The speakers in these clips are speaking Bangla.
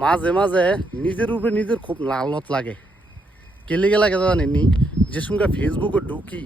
মাঝে মাঝে নিজের উপরে নিজের খুব লালত লাগে। কেলে লাগে জানেননি যে সঙ্গে ফেসবুকে ঢুকি,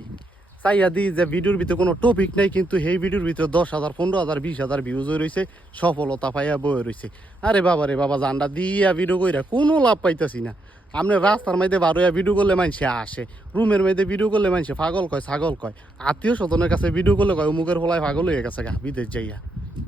চাইয়া দিই যে ভিডিওর ভিতরে কোনো টপিক নাই, কিন্তু সেই ভিডিওর ভিতরে দশ হাজার, পনেরো হাজার, বিশ হাজার ভিউজ হয়ে রয়েছে সফলতা পাইয়া বয়ে রয়েছে আরে বাবা রে বাবা জান্ডা দিয়া ভিডিও কইরা কোনো লাভ পাইতেছি না। আপনি রাস্তার মধ্যে বারোয়া ভিডিও করলে মানুষে আসে, রুমের মধ্যে ভিডিও করলে মানুষে পাগল কয়, ছাগল কয়। আত্মীয় স্বজনের কাছে ভিডিও করলে কয়, অমুকের ফলায় পাগল হয়ে গেছে গা, বিদেশ যাইয়া।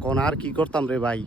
কোন আর কি করতাম রে ভাই?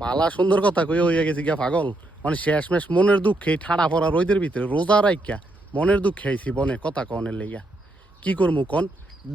পালা সুন্দর কথা কই হইয়া গেছি গিয়া পাগল। মানে শেষমেশ মনের দুঃখে ঠাড়া পড়া রোদের ভিতরে রোজা রাইকা মনের দুঃখে আইছি বনে, কথা কনের লইয়া কি করব কন?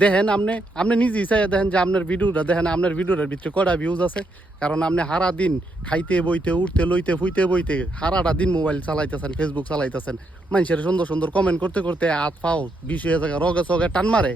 দেখেন আপনি আপনি নিজেই চাই দেখেন যে আপনার ভিডিওটা, দেখেন আপনার ভিডিওটার ভিতরে কটা ভিউজ আছে। কারণ আপনি হারা দিন খাইতে বইতে, উঠতে, লইতে, ফুইতে, বইতে হারাটা দিন মোবাইল চালাইতেছেন ফেসবুক চালাইতেছেন। মানুষের সুন্দর সুন্দর কমেন্ট করতে করতে হাত পাও, বিষ হয়ে রগে চগে টান মারে।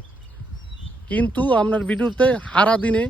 কিন্তু আপনার ভিডিওতে হারা দিনে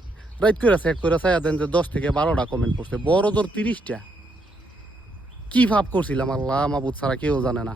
রাইট করে চেক করে চাই দেন যে দশ থেকে বারোটা কমেন্ট করছে। বড় জোর তিরিশটা। কি ভাব করছিলাম? আল্লাহ, মাবুদ ছাড়া কেউ জানে না।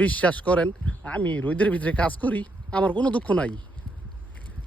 বিশ্বাস করেন, আমি রোদের ভিতরে কাজ করি, আমার কোনো দুঃখ নাই।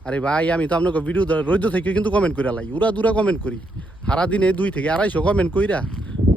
আরে ভাই, আমি তো আপনাকে ভিডিও রোদ থেকে কিন্তু কমেন্ট করে লাই। উড়া দুরা কমেন্ট করি। সারা দিনে দুই থেকে আড়াইশো কমেন্ট কইরা।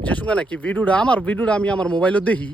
যে সঙ্গে নাকি ভিডিওটা আমার ভিডিওটা আমি আমার মোবাইলে দেখি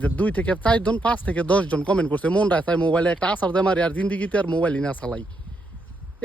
যে দুই থেকে চারজন পাঁচ থেকে দশজন কমেন্ট করছে। মন রায় তাই মোবাইলে একটা আসার দে মারি আর জিন্দিগিতে আর মোবাইলই না চালাই।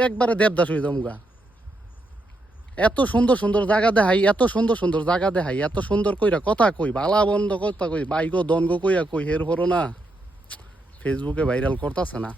একবারে দেবদাস হয়ে যামগা। এত সুন্দর সুন্দর জায়গা দেখাই, এত সুন্দর সুন্দর জায়গা দেখাই, এত সুন্দর কইরা কথা কই, বালা বন্ধ কথা কই বাইগো দনগো কইয়া কই, হের হরো না। ফেসবুকে ভাইরাল করতেছে না।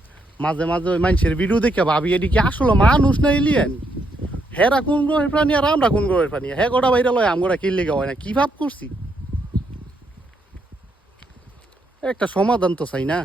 মাঝে মাঝে ওই মানুষের ভিডিও দেখে ভাবি এদিকে আসলো মানুষ না এলিয়েন হেরা কোন গ্রহের প্রাণী আর আমরা কোন গ্রহের প্রাণী? হ্যাঁ গোটা ভাইরাল হয় আমরা কি লেগে হয় না, কি ভাব করছি? একটা সমাধান তো চাই না।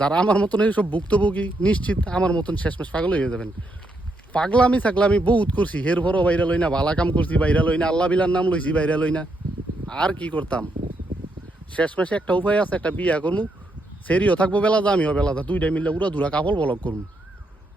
যারা আমার মতন এইসব ভুক্তভোগী, নিশ্চিত আমার মতন শেষমেশ পাগল হয়ে যাবেন। পাগলামি ছাগলামি বহুত করছি, হের ভরও বাইরা লই না বালা কাম করছি বাইরা লই না আল্লাহ বিলার নাম লইছি বাইরা লই না আর কি করতাম? শেষমেশে একটা উপায় আছে, একটা বিয়া করমু, সেরিও থাকব বেলা দা আমিও বেলা দা দুইটাই মিললে উড়া ধুরা কাপড় বলক করমু।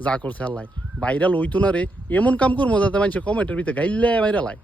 যা করছে আল্লাহ। বাইরা লইতো না রে, এমন কাম করব যাতে মানুষের কমেন্টের ভিতরে গাইলে বাইরা লাই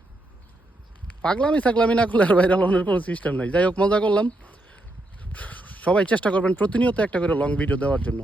পাগলামি ছাগলামি না করলে আর বাইরা লনের কোনো সিস্টেম নাই। যাই হোক, মজা করলাম। সবাই চেষ্টা করবেন প্রতিনিয়ত একটা করে লং ভিডিও দেওয়ার জন্য।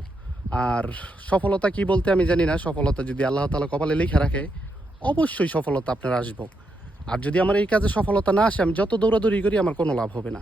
আর সফলতা কি বলতে আমি জানি না, সফলতা যদি আল্লাহ তালা কপালে লিখে রাখে, অবশ্যই সফলতা আপনার আসব। আর যদি আমার এই কাজে সফলতা না আসে, আমি যত দৌড়াদৌড়ি করি, আমার কোনো লাভ হবে না।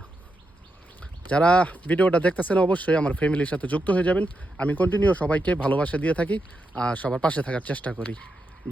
যারা ভিডিওটা দেখতেছেন, অবশ্যই আমার ফ্যামিলির সাথে যুক্ত হয়ে যাবেন। আমি কন্টিনিউ সবাইকে ভালোবাসা দিয়ে থাকি আর সবার পাশে থাকার চেষ্টা করি।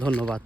ধন্যবাদ।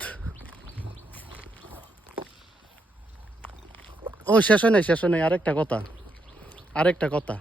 ও, শেষ হয় নাই, শেষ হয় নাই। আরেকটা কথা আরেকটা কথা।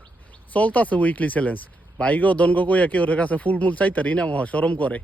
চলতাছে উইকলি চ্যালেঞ্জ ভাই গো দনগো কইয়া কেউ ওর কাছে ফুল মুল চাইতারি না, মহা সরম করে।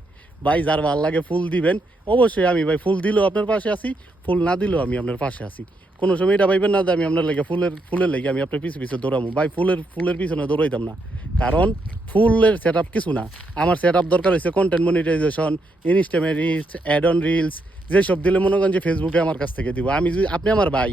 ভাই, যার ভালো লাগে ফুল দিবেন, অবশ্যই আমি ভাই ফুল দিলেও আপনার পাশে আছি, ফুল না দিলেও আমি আপনার পাশে আছি। কোনো সময় এটা ভাইবেন না যে আমি আপনার লেগে ফুলের ফুলের লেগে আমি আপনার পিছু পিছু দৌড়াবো ভাই, ফুলের ফুলের পিছনে দৌড়াইতাম না। কারণ ফুলের সেট কিছু না। আমার সেট দরকার হয়েছে কন্টেন্ট মনিটাইজেশন ইনস্টামে রিলস অ্যাড অন রিলস যেসব দিলে মনে করেন যে ফেসবুকে আমার কাছ থেকে দিব। আমি যদি, আপনি আমার ভাই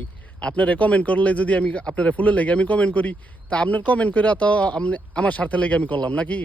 আপনারা কমেন্ট করলে যদি আমি আপনারা ফুলের লেগে আমি কমেন্ট করি, তা আপনার কমেন্ট করে তো আমার স্বার্থে লেগে আমি করলাম নাকি?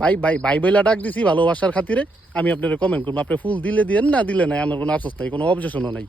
ভাই ভাই ভাই বইলা ডাক দিছি ভালোবাসার খাতিরে আমি আপনারা কমেন্ট করব আপনি ফুল দিলে দিয়েন, না দিলে নাই, আমার কোনো আফসোস নাই, কোনো অবজেশনও নাই।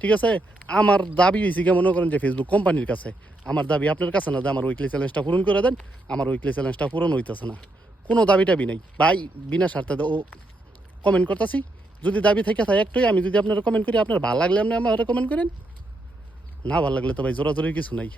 ঠিক আছে? আমার দাবি হয়েছে কি মনে করেন যে ফেসবুক কোম্পানির কাছে। আমার দাবি আপনার কাছে না, যে আমার উইকলি চ্যালেঞ্জটা পূরণ করে দেন, আমার উইকলি চ্যালেঞ্জটা পূরণ হইতেছে না। কোনো দাবি টাবি নাই। ভাই, বিনা স্বার্থে ও কমেন্ট করতেছি। যদি দাবি থেকে থাকে একটাই, আমি যদি আপনারা কমেন্ট করি, আপনার ভালো লাগলে আপনি আমার কমেন্ট করেন। না ভালো লাগলে তো ভাই জোরাজোরি কিছু নাই।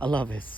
আল্লাহ হাফেজ।